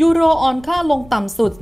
ยูโรอ่อนค่าลงต่ำสุด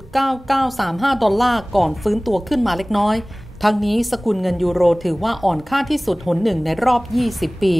0.9935 ดอลลาร์ก่อนฟื้นตัวขึ้นมาเล็กน้อย ทั้งนี้สกุลเงินยูโรถือว่าอ่อนค่าที่สุดหนหนึ่งในรอบ 20 ปี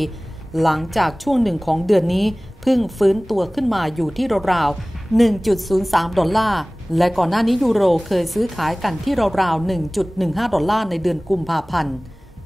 หลังจากช่วงหนึ่งของเดือนนี้เพิ่งฟื้นตัวขึ้นมาอยู่ที่ราวๆ 1.03 ดอลลาร์ และก่อนหน้านี้ยูโรเคยซื้อขายกันที่ราวๆ 1.15 ดอลลาร์ในเดือนกุมภาพันธ์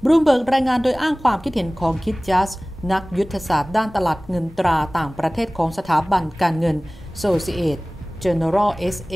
บลูมเบิร์กรายงานโดยอ้างความคิดเห็นของ Kit Juckes นักยุทธศาสตร์ด้านตลาดเงินตราต่างประเทศของสถาบันการเงิน Societe General SA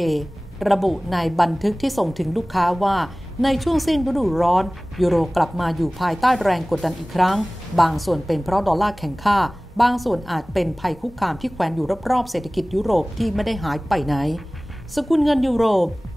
ระบุในบันทึกที่ส่งถึงลูกค้าว่าในช่วงสิ้นฤดูร้อน ยูโรกลับมาอยู่ภายใต้แรงกดดันอีกครั้ง บางส่วนเป็นเพราะดอลลาร์แข็งค่า บางส่วนอาจเป็นภัยคุกคามที่แขวนอยู่รอบๆเศรษฐกิจยุโรปที่ไม่ได้หายไปไหน สกุลเงินยูโร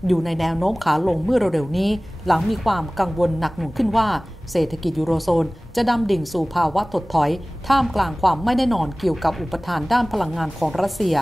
อยู่ในแนวโน้มขาลงเมื่อเร็วๆนี้ หลังมีความกังวลหนักหน่วงขึ้นว่า เศรษฐกิจยูโรโซน จะดำดิ่งสู่ภาวะถดถอย ท่ามกลางความไม่แน่นอนเกี่ยวกับอุปทานด้านพลังงานของรัสเซีย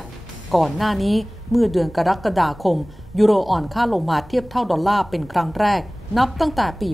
ก่อนหน้านี้เมื่อเดือนกรกฎาคม ยูโรอ่อนค่าลงมาเทียบเท่าดอลลาร์เป็นครั้งแรก นับตั้งแต่ปี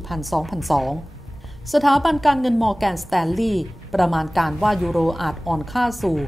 2002 สถาบันการเงินมอร์แกนสแตนลีย์ประมาณการว่ายูโรอาจอ่อนค่าสู่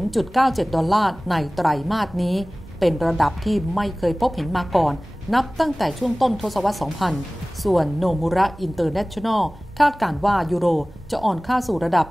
0.97 ดอลลาร์ในไตรมาสนี้ เป็นระดับที่ไม่เคยพบเห็นมาก่อน นับตั้งแต่ช่วงต้นทศวรรษ 2000 ส่วนโนมุระอินเตอร์เนชั่นแนลคาดการว่ายูโรจะอ่อนค่าสู่ระดับ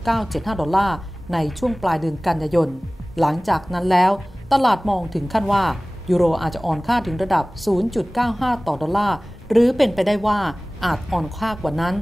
0.975 ดอลลาร์ ในช่วงปลายเดือนกันยายน หลังจากนั้นแล้ว ตลาดมองถึงขั้นว่ายูโรอาจจะอ่อนค่าถึงระดับ 0.95 ต่อดอลลาร์ หรือเป็นไปได้ว่าอาจอ่อนค่ากว่านั้น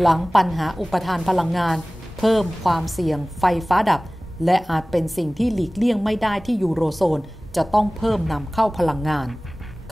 หลังปัญหาอุปทานพลังงาน เพิ่มความเสี่ยงไฟฟ้าดับ และอาจเป็นสิ่งที่หลีกเลี่ยงไม่ได้ที่ยูโรโซน จะต้องเพิ่มนำเข้าพลังงาน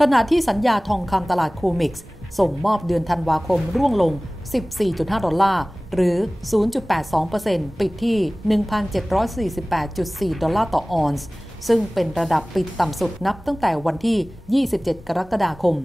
ขณะที่สัญญาทองคำตลาด COMEX ส่งมอบเดือนธันวาคมร่วงลง 14.5 ดอลลาร์ หรือ 0.82%ปิดที่ 1,748.4 ดอลลาร์ต่อออนซ์ ซึ่งเป็นระดับปิดต่ำสุดนับตั้งแต่วันที่ 27 กรกฎาคม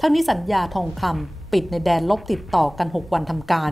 ทั้งนี้สัญญาทองคำปิดในแดนลบติดต่อกัน 6 วันทำการ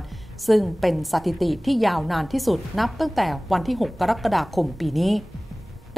ซึ่งเป็นสถิติที่ยาวนานที่สุดนับตั้งแต่วันที่ 6 กรกฎาคมปีนี้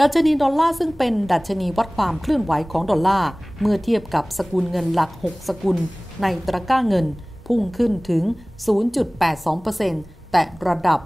ดัชนีดอลลาร์ซึ่งเป็นดัชนีวัดความเคลื่อนไหวของดอลลาร์ เมื่อเทียบกับสกุลเงินหลัก 6 สกุลในตะกร้าเงิน พุ่งขึ้นถึง 0.82%แต่ระดับ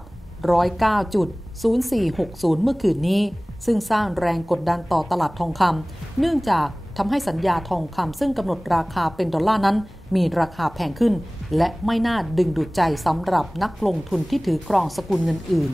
109.0460 เมื่อคืนนี้ ซึ่งสร้างแรงกดดันต่อตลาดทองคำเนื่องจากทำให้สัญญาทองคำซึ่งกำหนดราคาเป็นดอลลาร์นั้น มีราคาแพงขึ้น และไม่น่าดึงดูดใจสำหรับนักลงทุนที่ถือครองสกุลเงินอื่น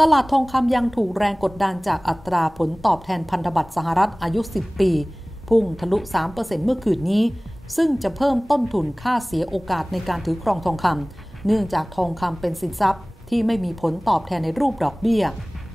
ตลาดทองคำยังถูกแรงกดดันจากอัตราผลตอบแทนพันธบัตรสหรัฐอายุ 10 ปี พุ่งทะลุ 3%เมื่อคืนนี้ ซึ่งจะเพิ่มต้นทุนค่าเสียโอกาสในการถือครองทองคำเนื่องจากทองคำเป็นสินทรัพย์ที่ไม่มีผลตอบแทนในรูปดอกเบี้ย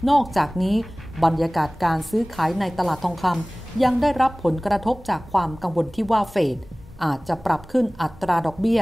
นอกจากนี้บรรยากาศการซื้อขายในตลาดทองคำยังได้รับผลกระทบจากความกังวลที่ว่าเฟดอาจจะปรับขึ้นอัตราดอกเบี้ย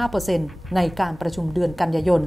0.75%ในการประชุมเดือนกันยายน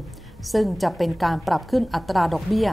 ซึ่งจะเป็นการปรับขึ้นอัตราดอกเบี้ย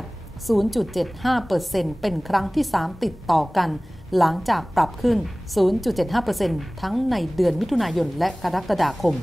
0.75%เป็นครั้งที่ 3 ติดต่อกัน หลังจากปรับขึ้น 0.75%ทั้งในเดือนมิถุนายนและกรกฎาคม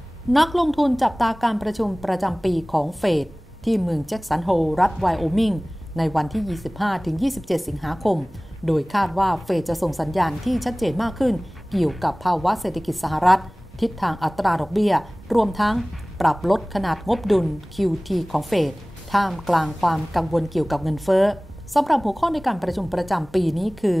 นักลงทุนจับตาการประชุมประจำปีของเฟดที่เมืองแจ็กสันโฮรัฐไวโอมิงในวันที่ 25-27 สิงหาคม โดยคาดว่าเฟดจะส่งสัญญาณที่ชัดเจนมากขึ้น เกี่ยวกับภาวะเศรษฐกิจสหรัฐ ทิศทางอัตราดอกเบี้ย รวมทั้ง ปรับลดขนาดงบดุล QT ของเฟดท่ามกลางความกังวลเกี่ยวกับเงินเฟ้อสำหรับหัวข้อในการประชุมประจำปีนี้คือ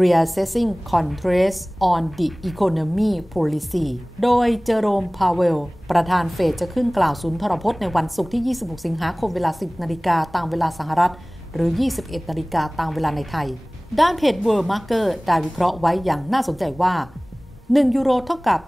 Reassessing Contrast on the Economy Policy โดยเจอโรม พาเวล ประธานเฟดจะขึ้นกล่าวสุนทรพจน์ในวันศุกร์ที่ 26 สิงหาคมเวลา 10 นาฬิกาตามเวลาสหรัฐ หรือ 21 นาฬิกาตามเวลาในไทย ด้านเพจ World Marker ได้วิเคราะห์ไว้อย่างน่าสนใจว่า 1 ยูโรเท่ากับ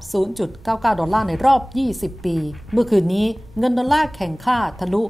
0.99 ดอลลาร์ในรอบ 20 ปี เมื่อคืนนี้เงินดอลลาร์แข่งค่าทะลุ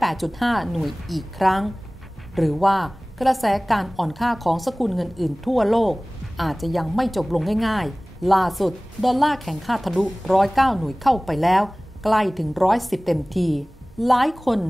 108.5 หน่วยอีกครั้ง หรือว่ากระแสการอ่อนค่าของสกุลเงินอื่นทั่วโลก อาจจะยังไม่จบลงง่ายๆ ล่าสุด ดอลลาร์แข่งค่าทะลุ 109 หน่วยเข้าไปแล้ว ใกล้ถึง 110 เต็มที หลายคน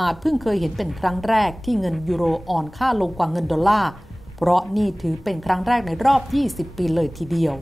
อาจเพิ่งเคยเห็นเป็นครั้งแรกที่เงินยูโรอ่อนค่าลงกว่าเงินดอลลาร์ เพราะนี่ถือเป็นครั้งแรกในรอบ 20 ปีเลยทีเดียว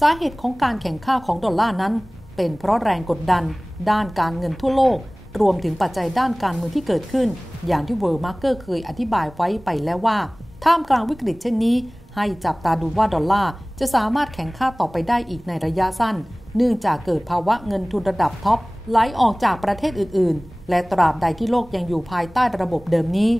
สาเหตุของการแข็งค่าของดอลลาร์นั้น เป็นเพราะแรงกดดัน ด้านการเงินทั่วโลก รวมถึงปัจจัยด้านการเมืองที่เกิดขึ้น อย่างที่ World Maker เคยอธิบายไว้ไปแล้วว่า ท่ามกลางวิกฤตเช่นนี้ ให้จับตาดูว่าดอลลาร์จะสามารถแข็งค่าต่อไปได้อีกในระยะสั้น เนื่องจากเกิดภาวะเงินทุนระดับท็อปไหลออกจากประเทศอื่น ๆ และตราบใดที่โลกยังอยู่ภายใต้ระบบเดิมนี้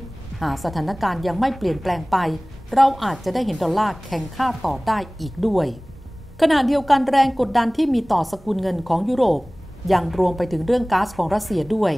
หากสถานการณ์ยังไม่เปลี่ยนแปลงไป เราอาจจะได้เห็นดอลลาร์แข็งค่าต่อได้อีกด้วย ขณะเดียวกันแรงกดดันที่มีต่อสกุลเงินของยุโรป ยังรวมไปถึงเรื่องก๊าซของรัสเซียด้วย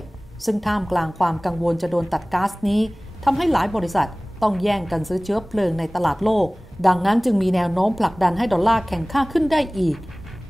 ซึ่งท่ามกลางความกังวลจะโดนตัดก๊าซนี้ทำให้หลายบริษัทต้องแย่งกันซื้อเชื้อเพลิงในตลาดโลก ดังนั้นจึงมีแนวโน้มผลักดันให้ดอลลาร์แข็งค่าขึ้นได้อีก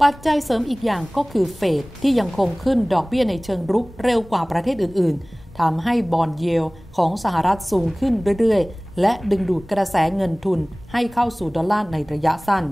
ปัจจัยเสริมอีกอย่างก็คือเฟดที่ยังคงขึ้นดอกเบี้ยในเชิงรุกเร็วกว่าประเทศอื่น ๆทำให้ bond yield ของสหรัฐสูงขึ้นเรื่อย ๆ และดึงดูดกระแสเงินทุนให้เข้าสู่ดอลลาร์ในระยะสั้น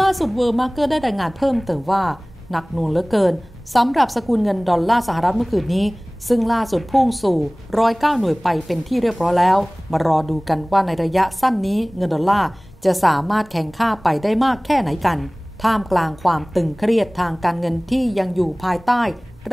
ล่าสุด World Maker ได้รายงานเพิ่มเติมว่าหนักหน่วงเหลือเกินสำหรับสกุลเงินดอลลาร์สหรัฐเมื่อคืนนี้ ซึ่งล่าสุดพุ่งสู่ร้อยเก้าหน่วยไปเป็นที่เรียบร้อยแล้ว มารอดูกันว่าในระยะสั้นนี้เงินดอลลาร์จะสามารถแข่งค่าไปได้มากแค่ไหนกัน ท่ามกลางความตึงเครียดทางการเงินที่ยังอยู่ภายใต้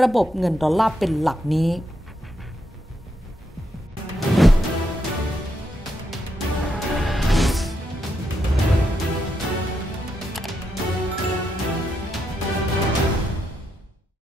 ระบบเงินดอลลาร์เป็นหลักนี้